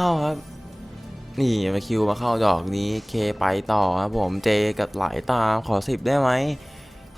เข้าครับ นี่มาคิวมาเข้าดอกนี้เคไปต่อครับผมเจกับไหลตามขอสิบได้ไหม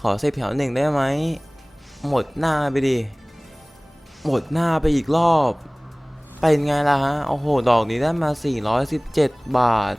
ขอสิบแถวหนึ่งได้ไหม หมดหน้าไปดิ หมดหน้าไปอีกรอบ เป็นไงล่ะฮะ โอ้โห ดอกนี้ได้มา 417 บาท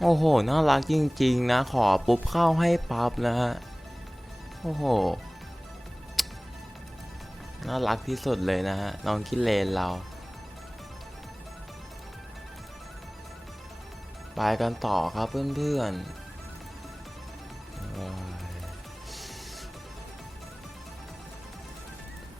โอ้โห น่ารักจริง ๆ นะ ขอปุ๊บเข้าให้ปั๊บนะฮะ โอ้โห น่ารักที่สุดเลยนะฮะ น้องคิดเลนเรา ไปกันต่อครับเพื่อนๆโอ้ย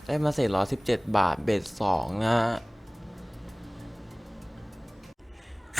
ได้มา417บาทเบ็ดสองนะฮะ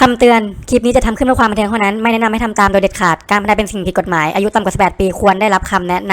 คำเตือน คลิปนี้จะทำขึ้นเพื่อความบันเทิงเท่านั้น ไม่แนะนำให้ทำตามโดยเด็ดขาด การพนันเป็นสิ่งผิดกฎหมาย อายุต่ำกว่า 18 ปีควรได้รับคำแนะน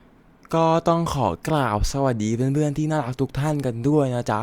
ำก็ต้องขอกล่าวสวัสดีเพื่อนๆที่น่ารักทุกท่านกันด้วยนะจ๊ะ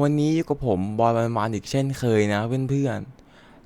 วันนี้อยู่กับผมบอยมันมานอีกเช่นเคยนะเพื่อนๆ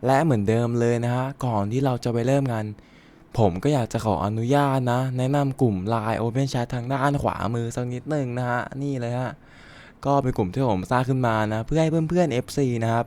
และเหมือนเดิมเลยนะฮะก่อนที่เราจะไปเริ่มกันผมก็อยากจะขออนุญาตนะ แนะนำกลุ่ม Line Open Chat ทางด้านขวามือสักนิดหนึ่งนะฮะ นี่เลยฮะ ก็เป็นกลุ่มที่ผมสร้างขึ้นมานะ เพื่อให้เพื่อนๆ FC นะครับ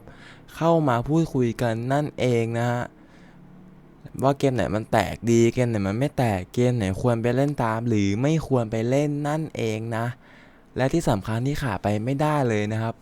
เข้ามาพูดคุยกันนั่นเองนะฮะว่าเกมไหนมันแตกดีเกมไหนมันไม่แตกเกมไหนควรไปเล่นตาม หรือไม่ควรไปเล่นนั่นเองนะ และที่สำคัญที่ขาดไปไม่ได้เลยนะครับ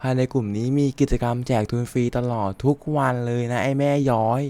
ภายในกลุ่มนี้มีกิจกรรมแจกทุนฟรีตลอดทุกวันเลยนะไอ้แม่ย้อย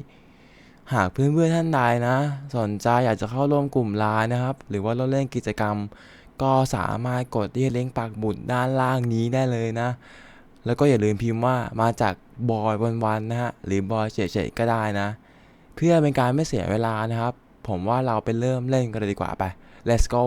หากเพื่อนๆท่านใดนะ สนใจอยากจะเข้าร่วมกลุ่มไลน์นะครับ หรือว่าเราเล่นกิจกรรม ก็สามารถกดที่เลิงปักหมุดด้านล่างนี้ได้เลยนะ แล้วก็อย่าลืมพิมพ์ว่ามาจากบอยวันๆนะฮะหรือบอยเฉยๆก็ได้นะ เพื่อเป็นการไม่เสียเวลานะครับ ผมว่าเราไปเริ่มเล่นกันเลยดีกว่าไป let's go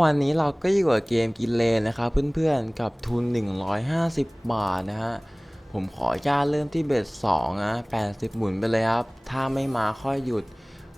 วันนี้เราก็อยู่กับเกมกินเลนนะครับเพื่อนๆกับทุน 150 บาทนะฮะผมขออนุญาตเริ่มที่เบ็ด2นะ80 หมุนไปเลยครับ ถ้าไม่มาค่อยหยุด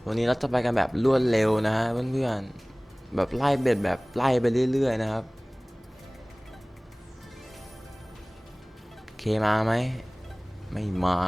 วันนี้เราจะไปกันแบบรวดเร็วนะฮะเพื่อนๆแบบไล่เบ็ดแบบไล่ไปเรื่อย ๆ นะครับเคมาไหมไม่มา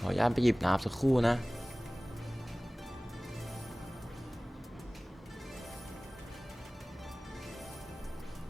ขออนุญาตไปหยิบน้ำสักครู่นะ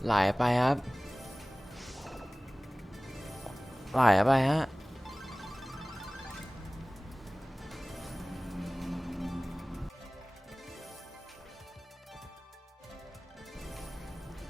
ไหลไปครับ ไหลไปฮะ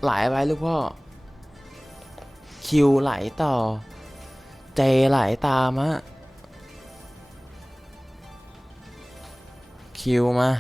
ไหลไปลูกพ่อ คิวไหลต่อ เจไหลตามฮะ คิวมา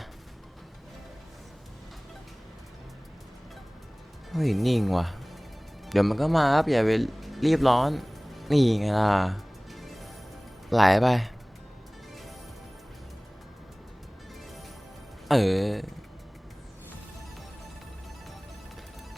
ฮ้ยนิ่งว่ะ เดี๋ยวมันก็มาครับอย่าไปรีบร้อน นี่ไงล่ะ ไหลไป เออ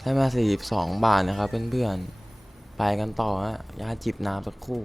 ได้มา 42 บาทนะครับเพื่อนๆ ไปกันต่อฮะยาจิบน้ำสักครู่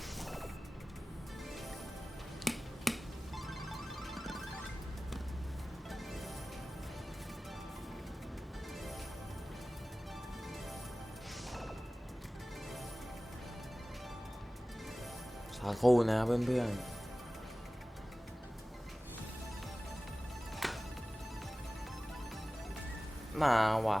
มาว่ะ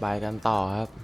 ไปกันต่อครับ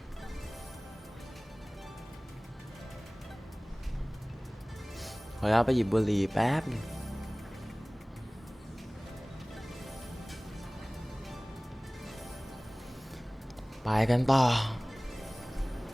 ญาตไปหยิบบุหรี่แป๊บนึงไปกันต่อ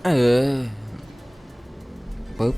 เออปึ๊บ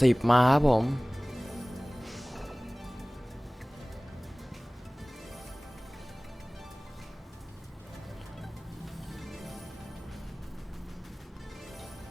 สิบมาครับผม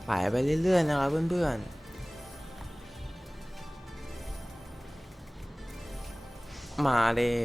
ไปไปเรื่อยๆนะครับเพื่อนๆ มาเลย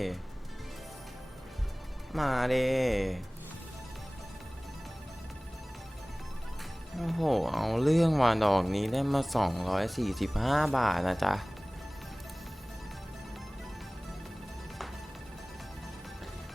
มาเด้โอ้โห เอาเรื่องมาดอกนี้ได้มา 245 บาทนะจ๊ะ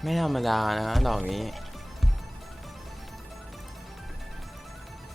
ไม่ธรรมดานะดอกนี้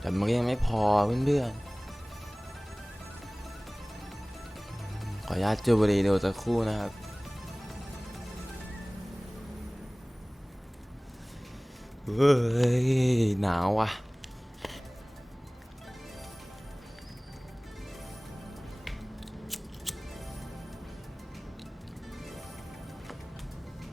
แต่มันยังไม่พอเพื่อนๆ ขออนุญาตจูบรีดูสักครู่นะครับ เฮ้ย หนาวว่ะ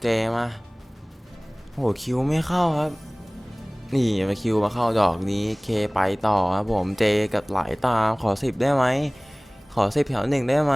เจมา โห คิวไม่เข้าครับ นี่มาคิวมาเข้าดอกนี้ เคไปต่อครับผมเจกับไหลตามขอสิบได้ไหม ขอสิบแถวหนึ่งได้ไหม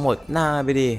หมดหน้าไปดิ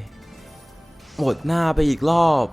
หมดหน้าไปอีกรอบ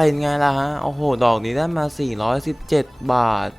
เป็นไงล่ะฮะ โอ้โห ดอกนี้ได้มา 417 บาท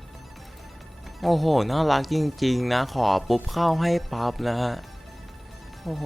โอ้โห น่ารักจริง ๆ นะ ขอปุ๊บเข้าให้ปั๊บนะฮะ โอ้โห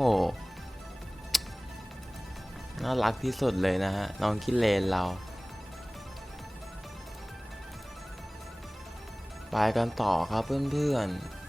น่ารักที่สุดเลยนะฮะ น้องคิดเลนเรา ไปกันต่อครับเพื่อนๆ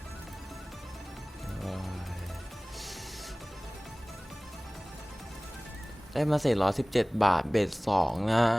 ได้มาเศษร้อยสิบเจ็ดบาท เบ็ดสองนะฮะ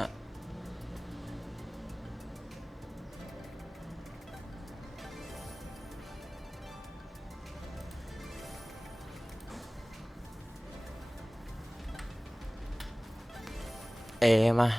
เอมา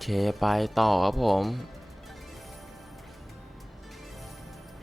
เคไปต่อครับผม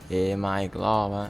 เอมาอีกรอบฮะ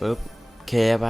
ปึ๊บเคไป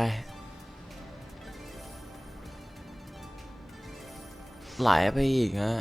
ไหลไปอีกฮะ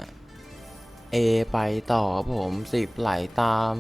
เอไปต่อผมสิบไหลตาม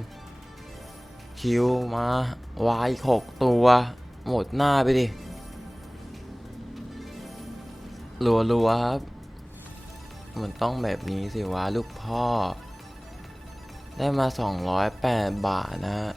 คิวมาวายหกตัว หมดหน้าไปดิรัวๆครับ มันต้องแบบนี้สิวะลูกพ่อ ได้มา 208 บาทนะฮะ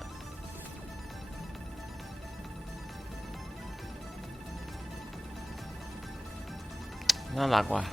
น่ารักว่ะ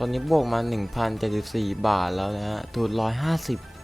ตอนนี้บวกมา 1,074 บาทแล้วนะฮะทุน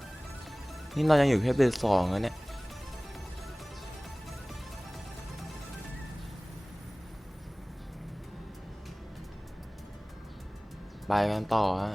150 นี่เรายังอยู่แค่เบสสองแล้วเนี่ย ไปกันต่อฮะ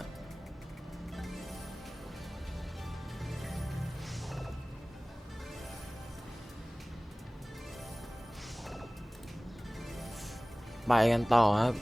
ไปกันต่อครับ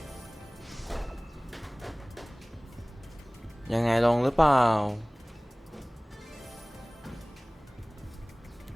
ยังไงลงหรือเปล่า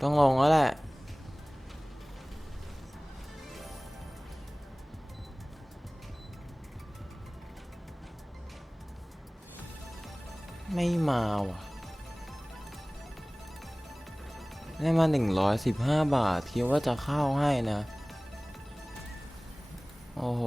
ต้องลงแล้วแหละ ไม่มาว่ะ ได้มาหนึ่งร้อยสิบห้าบาทคิดว่าจะเข้าให้นะ โอ้โห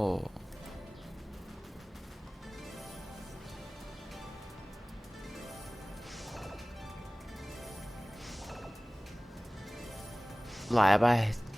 ไหลไป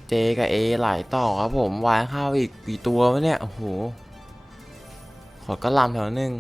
เจกับเอไหลต่อครับผมวายเข้าอีกกี่ตัววะเนี่ย โอ้โห ขอกระลำแถวหนึ่ง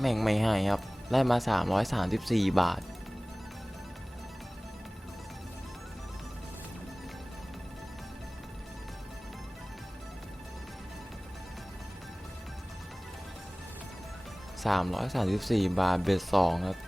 แม่งไม่ให้ครับ ได้มา 334 บาท 334 บาทเบ็ดสองครับ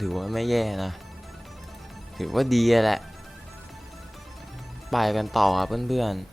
ถือว่าไม่แย่นะ ถือว่าดีแหละ ไปกันต่อครับเพื่อนๆ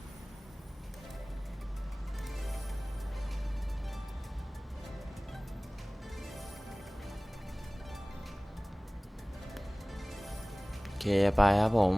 โอเคไปครับผม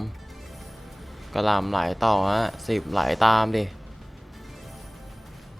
กระลำไหลต่อฮะสิบไหลตามดิ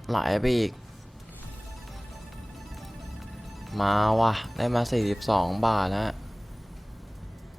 ไหลไปอีก มาว่ะ ได้มา 42 บาทนะ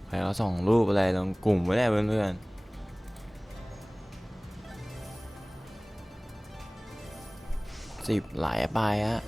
ใครเขาส่งรูปอะไรลงกลุ่มไว้ได้เพื่อนๆ สิบไหลไปฮะ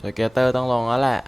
สเกเตอร์ต้องลงแล้วแหละ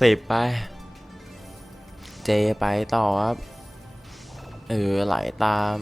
สิบไป เจไปต่อครับ เออไหลตาม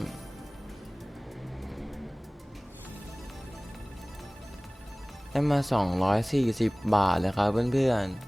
ได้มา 240 บาทเลยครับเพื่อนๆ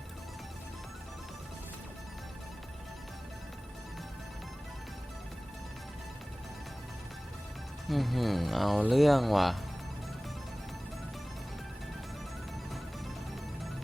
อือหือเอาเรื่องว่ะ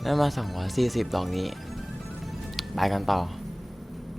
ได้มา 240 ดอกนี้ ไปกันต่อ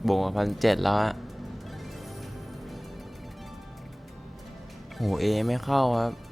บวกมาพันเจ็ดแล้วอะโหเอไม่เข้าครับ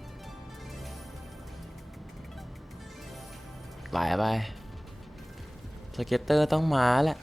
ไหลไปสเก็ตเตอร์ต้องมาแหละ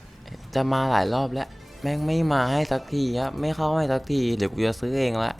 จะมาหลายรอบแล้ว แม่งไม่มาให้สักทีครับไม่เข้าให้สักทีเดี๋ยวกูจะซื้อเองละ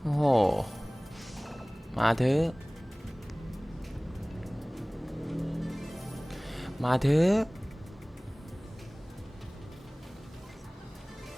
โอ้โห มาเถอะ มาเถอะ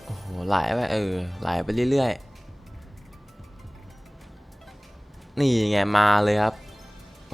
โอ้โหไหลไปเออไหลไปเรื่อยๆ นี่ไงมาเลยครับ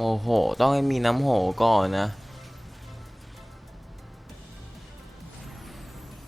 โอ้โห ต้องให้มีน้ำโหก่อนนะ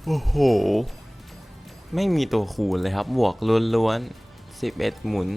โอ้โห ไม่มีตัวคูณเลยครับ บวกล้วนๆสิบเอ็ดหมุน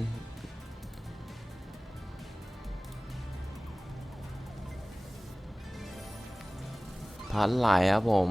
พัดไหลครับผม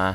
มา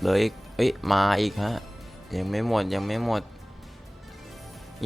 เหลยเอ้ยมาอีกฮะยังไม่หมดยังไม่หมด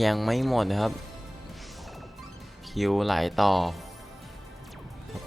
ยังไม่หมดนะครับ คิวไหลต่อ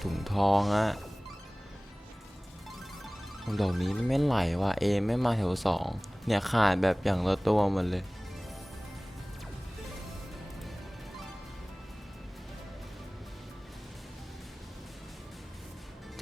ถุงทองฮะดอกนี้ไม่ไหลว่ะเอไม่มาแถวสองเนี่ยขาดแบบอย่างละตัวหมดเลย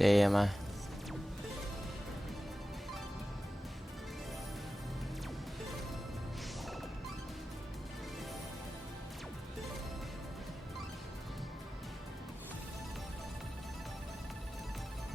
เจมา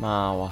มาวะ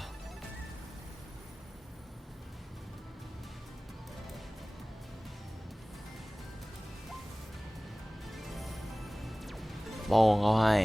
โป้งเขาให้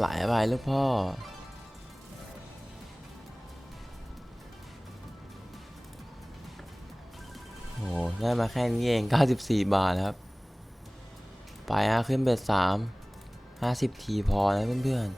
หลายไปลูกพ่อ โห ได้มาแค่นี้เอง 94 บาทนะครับ ไปฮะขึ้นเบ็ดสามห้าสิบทีพอนะเพื่อนๆ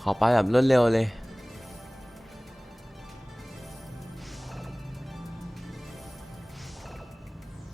ขอไปแบบรวดเร็วเลย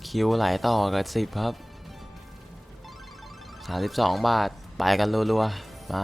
คิวไหลต่อกับสิบครับ สามสิบสองบาท ไปกันรัวๆ มา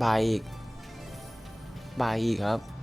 ไปอีกไปอีกครับ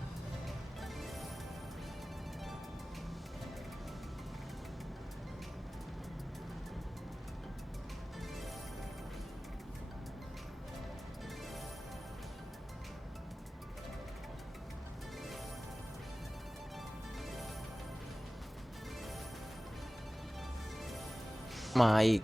มาอีก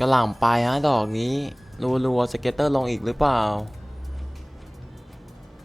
กระหล่ำไปฮะดอกนี้รัวๆสเก็ตเตอร์ลงอีกหรือเปล่า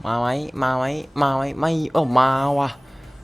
มาไหมมาไหมมาไหมไม่เออมาว่ะ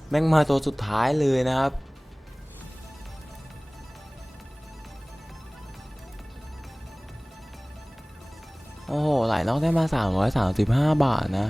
แม่งมาตัวสุดท้ายเลยนะครับ โอ้โห หลายนอกได้มา 335 บาทนะ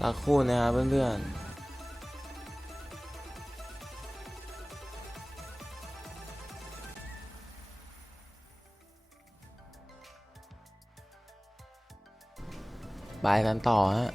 สักคู่นะครับเพื่อนๆไปกันต่อฮะ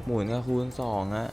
ดหมุนก็คูณสองฮะ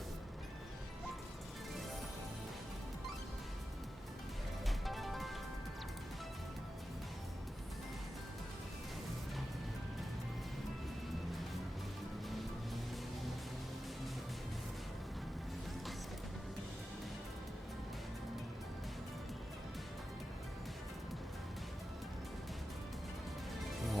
โอ้โห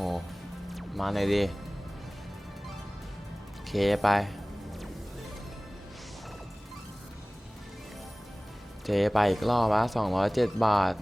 มาหน่อยดิเคไป เจไปอีกรอบวะ207 บาท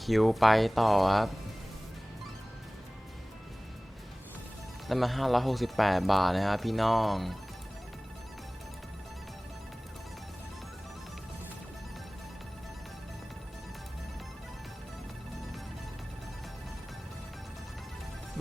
คิวไปต่อครับได้มา 568 บาทนะครับพี่น้อง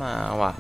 มาว่ะ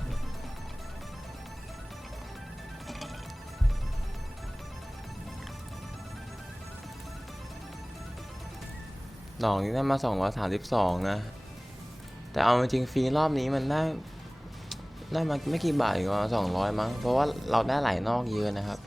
ดอกนี้ได้มา 232 นะ แต่เอาจริงฟรีรอบนี้มันได้ได้มาไม่กี่บาทเองก็200มั้ง เพราะว่าเราได้หลายนอกเยอะนะครับ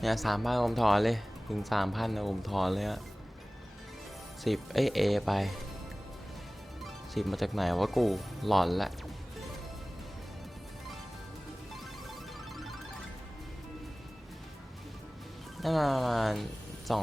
เนี่ยสามพันอมถอนเลย ถึงสามพันนะอมถอนเลยอะสิบเอเอไปสิบมาจากไหนวะกูหลอนละ ได้มาประมาณ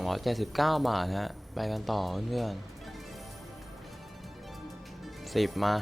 279 บาทฮะ ไปกันต่อเพื่อนๆสิบมา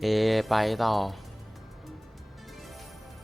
เอ ไปต่อ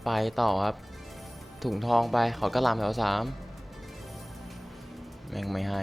ไปต่อครับ ถุงทองไปขอกระลำแถวสามแม่งไม่ให้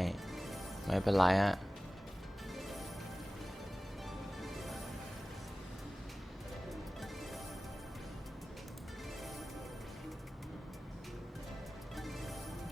ไม่เป็นไรฮะ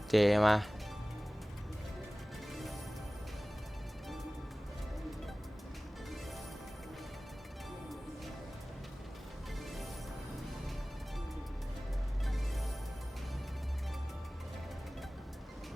เจมา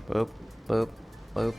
ปึ๊บปึ๊บปึ๊บ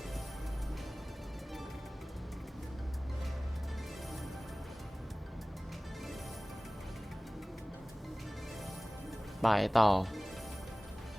ไปต่อ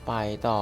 ไปต่อ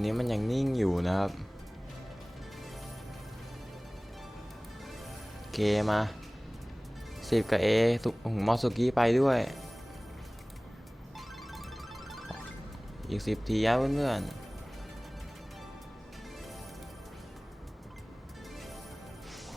อนนี้มันยังนิ่งอยู่นะครับเคมาสิบกับเอสุหมอสุกี้ไปด้วย อีกสิบทียะเพื่อน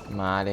ๆมาเด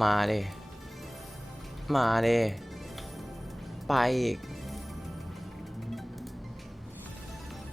มาเดมาเดไปอีก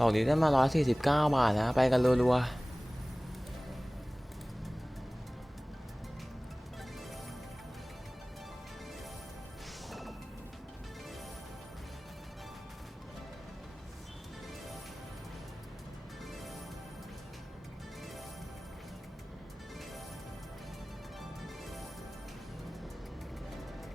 ดอกนี้ได้มา149 บาทนะ ไปกันรัวๆ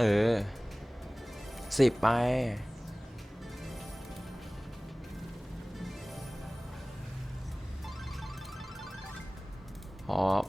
เออสิบไป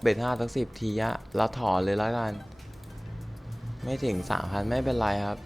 เบ็ดห้าสักสิบทีอะแล้วถอนเลยแล้วกัน ไม่ถึงสามพันไม่เป็นไรครับ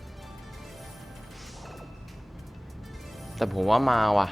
แต่ผมว่ามาว่ะ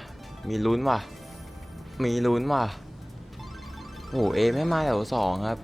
มีลุ้นว่ะ มีลุ้นว่ะโอ้โหเอไม่มาแถวสองครับ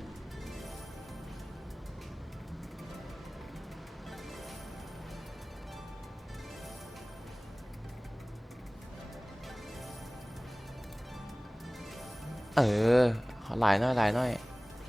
เออ ขอหลายหน่อยหลายหน่อย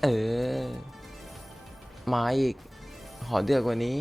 เออ มาอีก ขอเดือดกว่านี้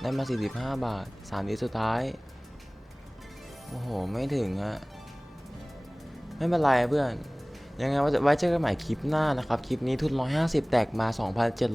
ได้มา 45 บาทสามนี้สุดท้าย โอ้โห ไม่ถึงอะไม่เป็นไรเพื่อน ยังไงว่าจะไว้เจอกันใหม่คลิปหน้านะครับ คลิปนี้ทุน 150 แตกมา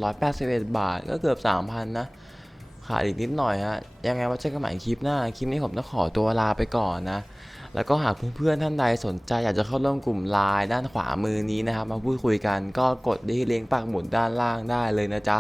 2,781 บาท ก็เกือบ 3,000 นะขาดอีกนิดหน่อยฮะ ยังไงว่าเจอกันใหม่คลิปหน้า คลิปนี้ผมต้องขอตัวลาไปก่อนนะ แล้วก็หากเพื่อนๆท่านใดสนใจอยากจะเข้าร่วมกลุ่มไลน์ด้านขวามือนี้นะครับ มาพูดคุยกันก็กดที่ลิงก์ปักหมุดด้านล่างได้เลยนะจ๊ะ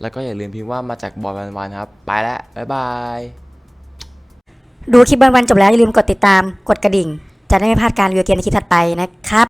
แล้วก็อย่าลืมพิมพ์ว่ามาจากบอลวันวานครับ ไปแล้ว บ๊ายบาย ดูคลิปวันวันจบแล้วอย่าลืมกดติดตามกดกระดิ่ง จะได้ไม่พลาดการรีวิวเกมในคลิปถัดไปนะครับ